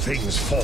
Things fall.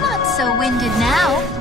Not so winded now.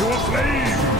into a flame!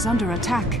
Is under attack.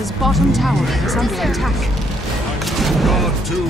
Dire's bottom tower is under attack. God too.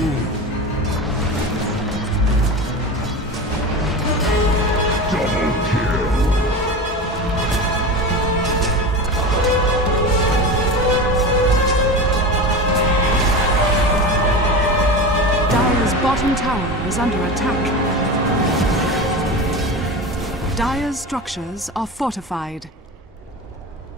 Double kill. Dire's bottom tower is under attack. Dire's structures are fortified.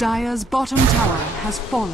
Dire's bottom tower has fallen.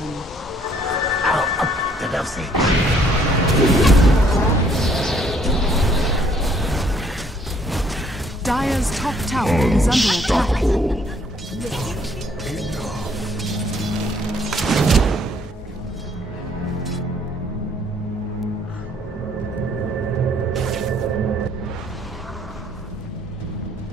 Dire's top tower is under attack.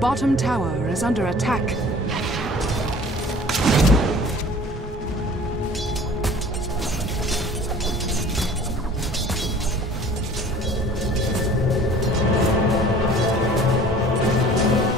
Bottom tower is under attack.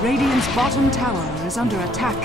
Radiant's bottom tower is under attack.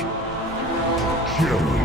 Killing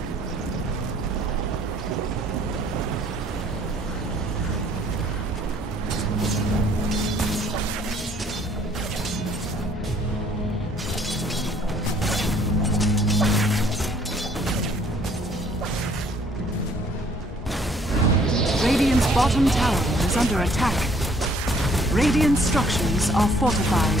Radiant structures are fortified.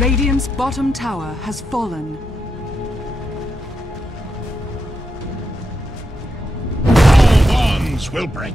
Radiant's bottom tower has fallen. All bonds will break.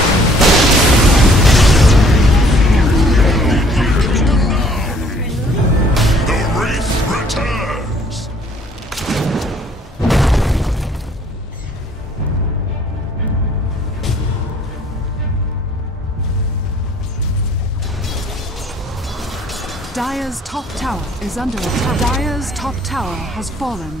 Dire's top tower is under attack. Dire's top tower has fallen.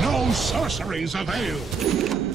No sorceries avail.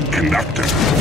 Conductor.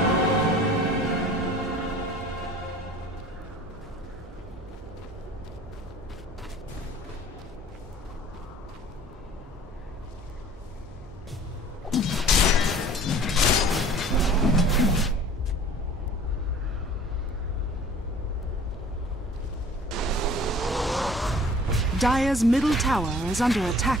Dire's middle tower is under attack.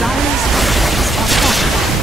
Dire's structures are fortified.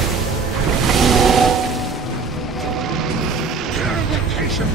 Purification.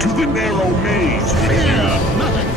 To the narrow maze. fear nothing.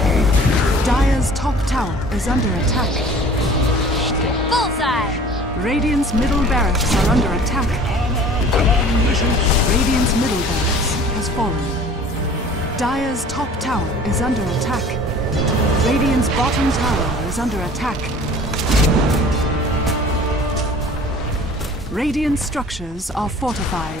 Structures are fortified.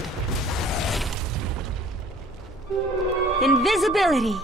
Invisibility!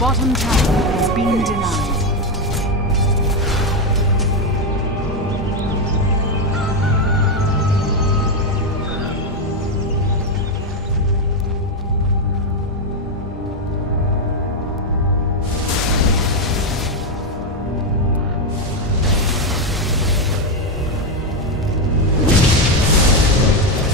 Bottom tower been denied.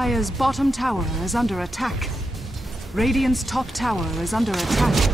Dire's bottom tower is under attack. Radiant's top tower is under attack.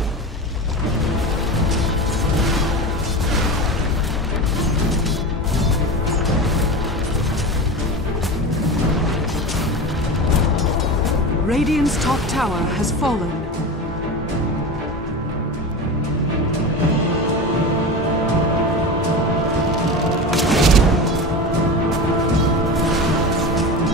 Radiant's top tower has fallen.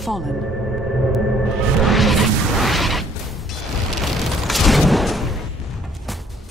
Fallen.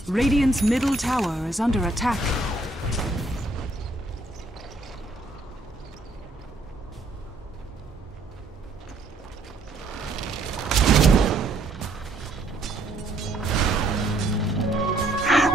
Radiant's middle tower is under attack.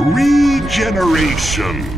Regeneration.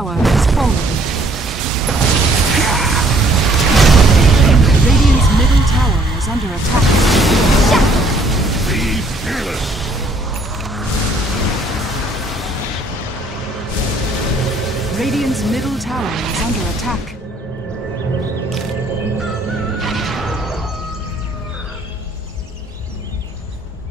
tower.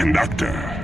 conductor.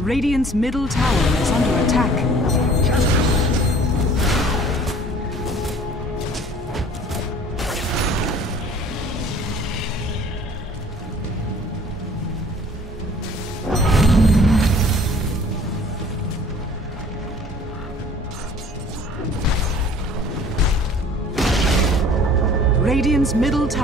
Radiant's middle tower is under